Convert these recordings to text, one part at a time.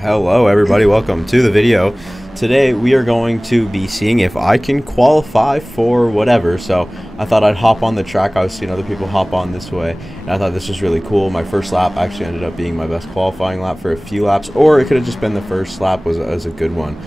Hello everybody, welcome to the video. Today we are going to be seeing if I can qualify for whatever. So I thought I'd hop on the track. I was seeing other people hop on this way and I thought this was really cool. My first lap actually ended up being my best qualifying lap for a few laps or it could have just been the first lap was, was a good one.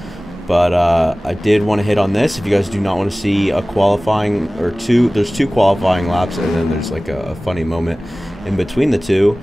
But uh, I did want to hit on this. If you guys do not want to see a qualifying or two, there's two qualifying laps and then there's like a, a funny moment in between the two.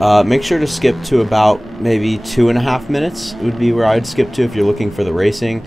Uh, make sure to skip to about maybe two and a half minutes would be where I'd skip to if you're looking for the racing.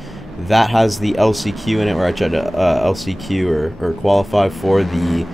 That has the LCQ in it where I tried to uh, LCQ or, or qualify for the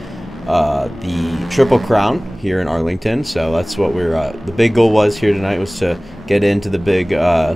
uh, the Triple Crown here in Arlington. So that's what we're uh, the big goal was here tonight was to get into the big uh,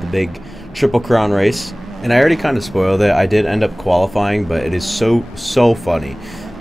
the big Triple Crown race. And I already kind of spoiled it. I did end up qualifying, but it is so so funny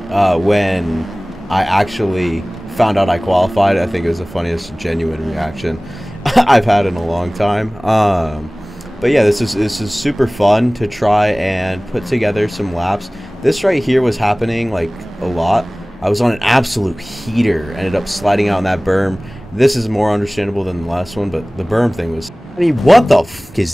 uh, when I actually found out I qualified, I think it was the funniest genuine reaction I've had in a long time. Um, but yeah, this is this is super fun to try and put together some laps. This right here was happening like a lot. I was on an absolute heater, ended up sliding out on that berm. This is more understandable than the last one, but the berm thing was. I mean, what the f is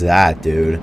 that, dude?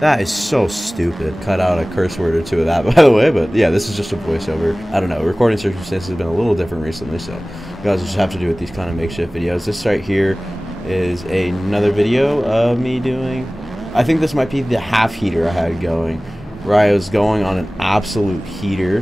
That is so stupid. Cut out a curse word or two of that, by the way. But yeah, this is just a voiceover. I don't know. Recording circumstances have been a little different recently, so you guys just have to do with these kind of makeshift videos. This right here is another video of me doing. I think this might be the half heater I had going, where I was going on an absolute heater,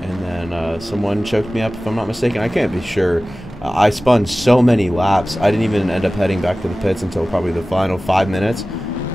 and then uh, someone choked me up, if I'm not mistaken. I can't be sure. Uh, I spun so many laps. I didn't even end up heading back to the pits until probably the final five minutes.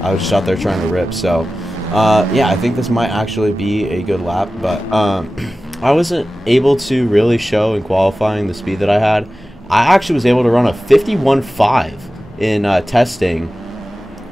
I was just out there trying to rip. So, uh, yeah, I think this might actually be a good lap. But um, I wasn't able to really show in qualifying the speed that I had. I actually was able to run a 51.5 in uh, testing.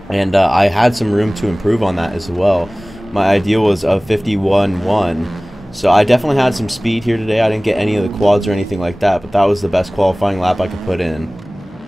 And uh, I had some room to improve on that as well. My ideal was a 51.1. So I definitely had some speed here today. I didn't get any of the quads or anything like that. But that was the best qualifying lap I could put in.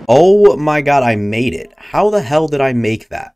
Oh my god, I made it. How the hell did I make that?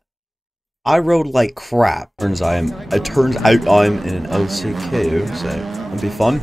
I rode like crap. Turns I am. It turns out I'm in an LCQ, so it'll be fun.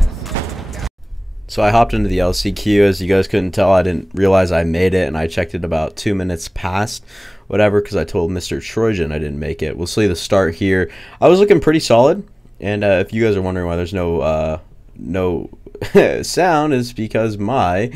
So I hopped into the LCQ. As you guys couldn't tell, I didn't realize I made it, and I checked it about two minutes past, whatever, because I told Mr. Trojan I didn't make it. We'll see the start here. I was looking pretty solid, and uh, if you guys are wondering why there's no uh, no sound is because my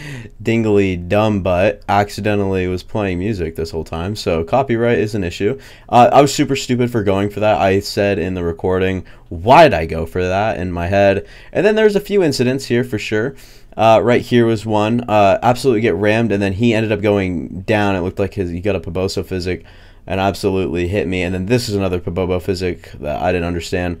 dingly dumb butt accidentally was playing music this whole time. So copyright is an issue. Uh, I was super stupid for going for that. I said in the recording, why did I go for that in my head? And then there's a few incidents here for sure. Uh, right here was one. Uh, absolutely get rammed, and then he ended up going down. It looked like his he got a Poboso physic and absolutely hit me. And then this is another Pobobo physic that I didn't understand.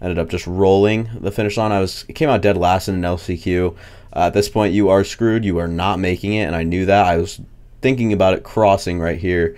Ended up just rolling the finish line. I was came out dead last in an LCQ. Uh, at this point, you are screwed. You are not making it, and I knew that. I was thinking about it crossing right here.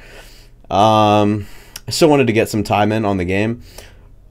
Um, I still wanted to get some time in on the game.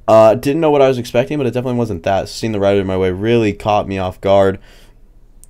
Uh, didn't know what I was expecting, but it definitely wasn't that. Seeing the rider in my way really caught me off guard.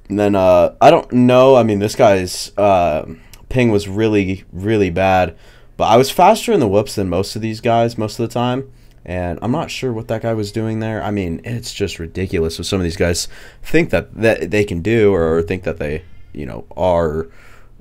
And then uh, I don't know. I mean, this guy's uh, ping was really, really bad. But I was faster in the whoops than most of these guys most of the time. And I'm not sure what that guy was doing there. I mean, it's just ridiculous what some of these guys think that, that they can do or think that they, you know, are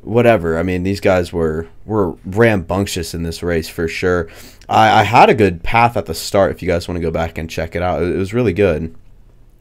whatever. I mean, these guys were were rambunctious in this race for sure. I, I had a good path at the start. If you guys want to go back and check it out, it was really good.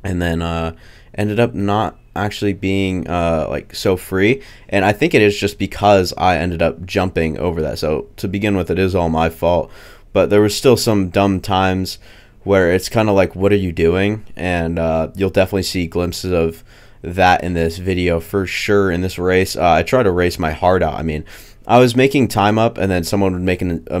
And then uh, ended up not actually being uh, like so free and i think it is just because i ended up jumping over that so to begin with it is all my fault but there was still some dumb times where it's kind of like what are you doing and uh, you'll definitely see glimpses of that in this video for sure in this race uh, i try to race my heart out i mean i was making time up and then someone would make a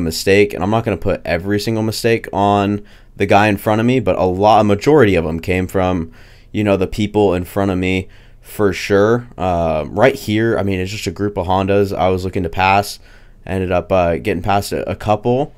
mistake and i'm not going to put every single mistake on the guy in front of me but a lot a majority of them came from you know, the people in front of me for sure. Uh, right here, I mean, it's just a group of Hondas I was looking to pass. Ended up uh, getting past a, a, couple.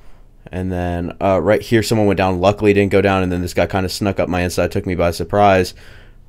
And then uh, right here, someone went down. Luckily, didn't go down. And then this guy kind of snuck up my inside, took me by surprise.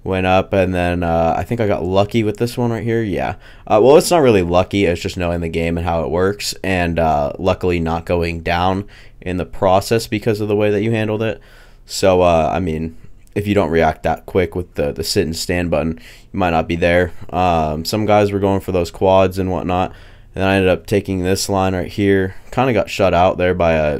Went up, and then uh, I think I got lucky with this one right here. Yeah. Uh, well, it's not really lucky. It's just knowing the game and how it works. And uh, luckily, not going down in the process because of the way that you handled it. So, I mean, if you don't react that quick with the, the sit and stand button, you might not be there. Um, some guys were going for those quads and whatnot, And I ended up taking this line right here. Kind of got shut out there by uh,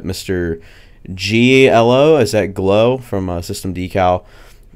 Mr. GLO. Is that Glow from uh, System Decal?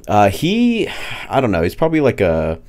Uh, he, I don't know. He's probably like a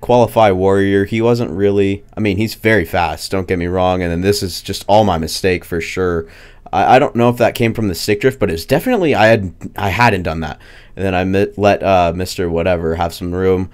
qualify warrior. He wasn't really. I mean, he's very fast. Don't get me wrong. And then this is just all my mistake for sure. I, I don't know if that came from the stick drift, but it's definitely I had I hadn't done that. And then I met, let uh, Mister Whatever have some room.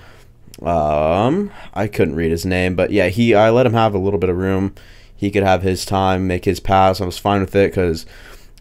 Um, I couldn't read his name, but yeah, he I let him have a little bit of room. He could have his time, make his pass. I was fine with it because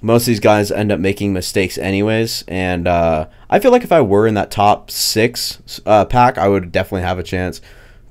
most of these guys end up making mistakes anyways. And uh, I feel like if I were in that top six uh, pack, I would definitely have a chance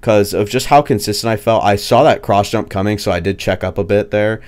because of just how consistent I felt. I saw that cross jump coming, so I did check up a bit there.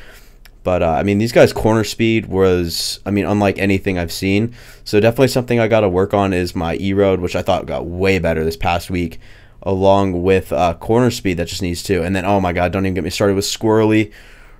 But uh, I mean, these guys' corner speed was, I mean, unlike anything I've seen. So definitely something I got to work on is my E road, which I thought got way better this past week, along with uh, corner speed that just needs to. And then, oh my God, don't even get me started with Squirrely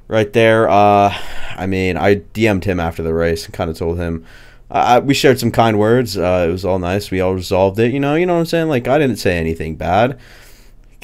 right there. Uh, I mean, I DM'd him after the race and kind of told him. Uh, we shared some kind words. Uh, it was all nice. We all resolved it. You know, you know what I'm saying. Like I didn't say anything bad.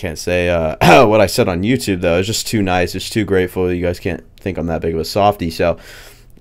Can't say uh, what I said on YouTube though. It's just too nice. It's too grateful. You guys can't think I'm that big of a softy. So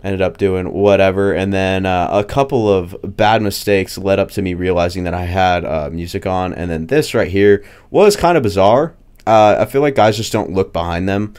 ended up doing whatever. And then uh, a couple of bad mistakes led up to me realizing that I had uh, music on. And then this right here was kind of bizarre. Uh, I feel like guys just don't look behind them.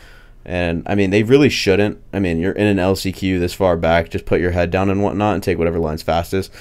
And I mean, they really shouldn't. I mean, you're in an LCQ this far back, just put your head down and whatnot and take whatever line's fastest.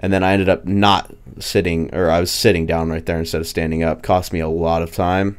And then I ended up not sitting, or I was sitting down right there instead of standing up. Cost me a lot of time.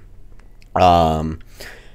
Um,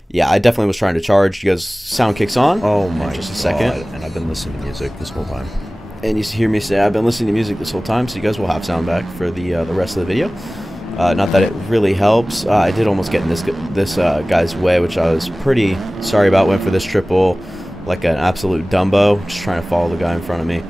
yeah, I definitely was trying to charge. You guys, sound kicks on. Oh my just a God. second. And I've been listening to music this whole time. And you hear me say I've been listening to music this whole time, so you guys will have sound back for the uh, the rest of the video. Uh, not that it really helps. Uh, I did almost get in this this uh, guy's way, which I was pretty sorry about. Went for this triple like an absolute Dumbo, just trying to follow the guy in front of me.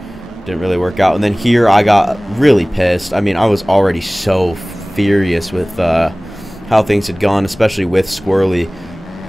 Didn't really work out. And then here I got really pissed. I mean, I was already so furious with uh, how things had gone, especially with Squirrely.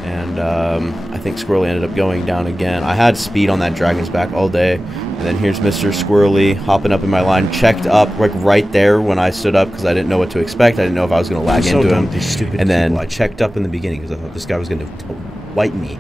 And um, I think Squirrely ended up going down again. I had speed on that Dragon's back all day. And then here's Mr. Squirrely hopping up in my line, checked up like right there when I stood up because I didn't know what to expect. I didn't know if I was going to lag so into him. Stupid and then people. I checked up in the beginning because I thought this guy was going to wipe me.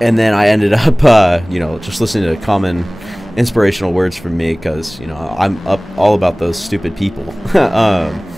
and then I ended up, uh, you know, just listening to common inspirational words from me because you know I'm up all about those stupid people. um,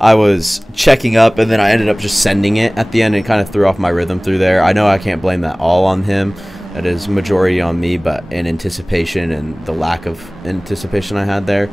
I was checking up, and then I ended up just sending it at the end, and kind of threw off my rhythm through there. I know I can't blame that all on him. That is majority on me, but in anticipation and the lack of anticipation I had there,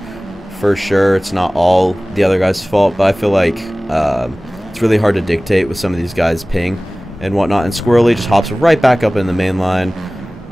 for sure, it's not all the other guy's fault. But I feel like um, it's really hard to dictate with some of these guys ping and whatnot. And Squirrely just hops right back up in the main line.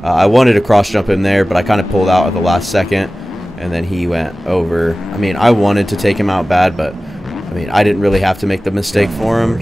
Uh, I wanted to cross jump him there, but I kind of pulled out at the last second, and then he went over. I mean, I wanted to take him out bad, but I mean, I didn't really have to make the mistake for him.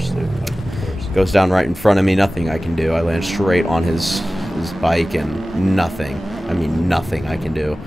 Goes down right in front of me. Nothing I can do. I land straight on his his bike, and nothing. I mean, nothing I can do.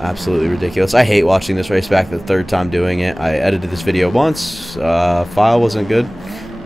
Absolutely ridiculous. I hate watching this race back the third time doing it. I edited this video once. Uh, file wasn't good,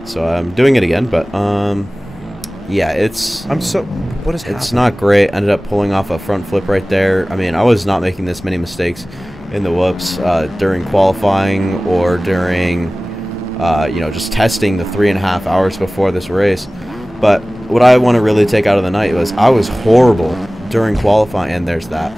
so I'm doing it again. But um, yeah, it's I'm so. What is it's happening? not great. Ended up pulling off a front flip right there. I mean, I was not making this many mistakes in the whoops uh, during qualifying or during, uh, you know, just testing the three and a half hours before this race. But what I want to really take out of the night was I was horrible during qualifying, and there's that.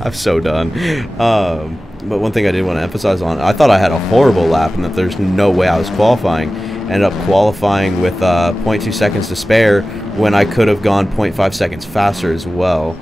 I'm so done. Um, but one thing I did want to emphasize on, I thought I had a horrible lap and that there's no way I was qualifying. Ended up qualifying with uh, 0.2 seconds to spare when I could have gone 0.5 seconds faster as well.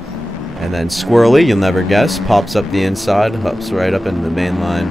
And then Squirrely, you'll never guess, pops up the inside, hops right up into the main line.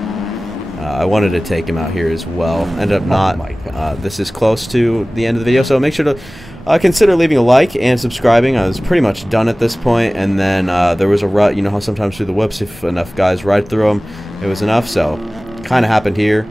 Uh, I wanted to take him out here as well. Ended up not. Uh, this is close to the end of the video, so make sure to uh, consider leaving a like and subscribing. I was pretty much done at this point, and then uh, there was a rut. You know how sometimes through the whoops, if enough guys ride through them, it was enough. So, kind of happened here.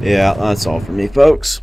Yeah, that's all for me, folks.